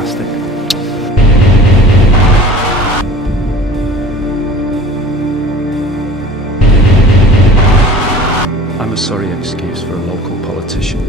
fantastic. I'm a sorry excuse for a local politician.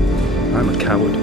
I'm a coward.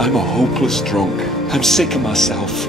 I'm a hopeless drunk. I'm sick of myself.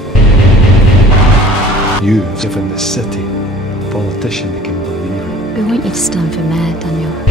You've given this city a politician that can believe in. We want you to stand for mayor, Daniel.